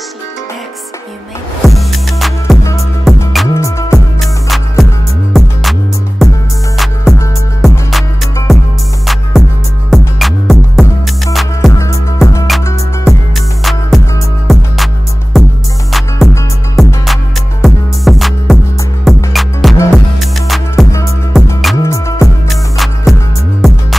Next, you may.